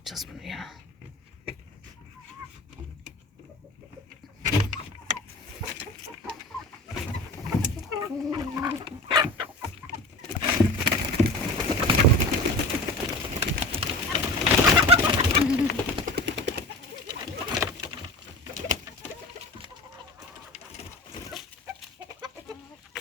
yapacağız bunu ya?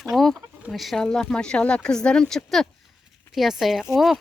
Oh maşallah maşallah kızlarım çıktı piyasaya. Oh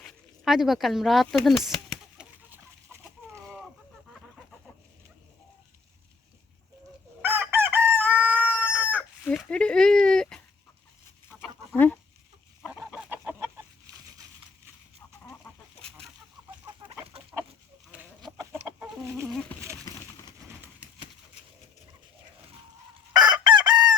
hadi bakalım rahatladınız. এটা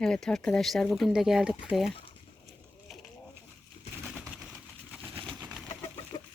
Evet arkadaşlar bugün de geldik buraya.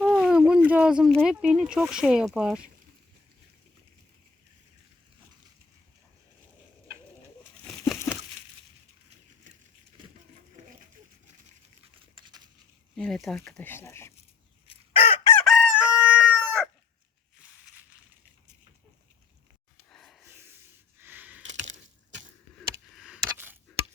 Aa, bunca ağzımda hep beni çok şey yapar. Evet arkadaşlar.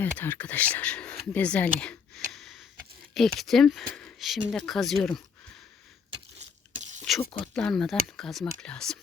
Evet arkadaşlar. Bezelye ektim. Şimdi kazıyorum. Çok otlanmadan kazmak lazım.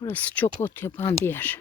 Burası çok ot yapan bir yer.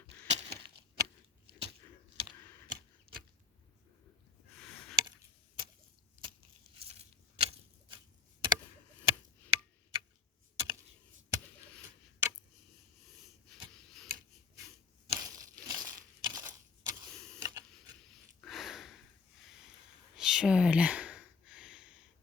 Şöyle.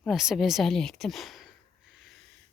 Burası bezelye ektim.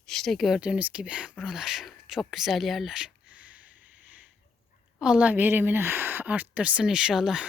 İşte gördüğünüz gibi buralar çok güzel yerler. Allah verimini arttırsın inşallah.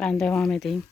Ben devam edeyim.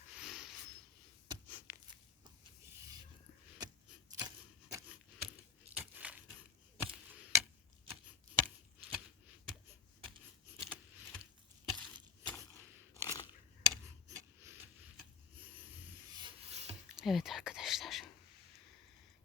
Evet arkadaşlar.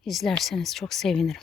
İzlerseniz çok sevinirim.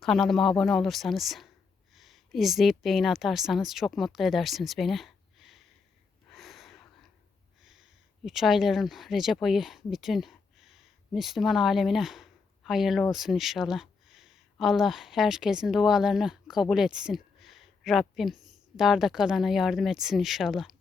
Kanalıma abone olursanız, izleyip beğeni atarsanız çok mutlu edersiniz beni. 3 ayların Recep ayı bütün Müslüman alemine hayırlı olsun inşallah. Allah herkesin dualarını kabul etsin. Rabbim darda kalana yardım etsin inşallah.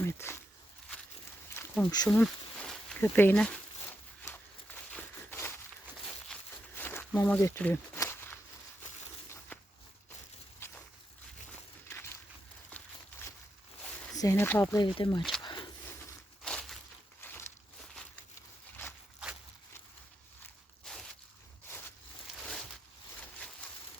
Evet. Komşunun köpeğine mama götürüyorum. Zeynep abla evde mi acaba?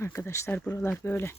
Arkadaşlar buralar böyle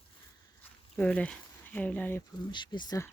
böyle evler yapılmış. Biz de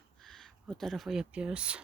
o tarafa yapıyoruz.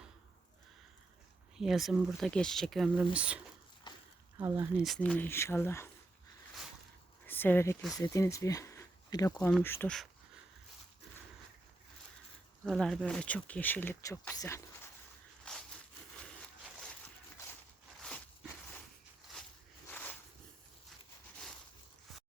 Yazın burada geçecek ömrümüz. Allah'ın izniyle inşallah. Severek izlediğiniz bir vlog olmuştur. Buralar böyle çok yeşillik, çok güzel.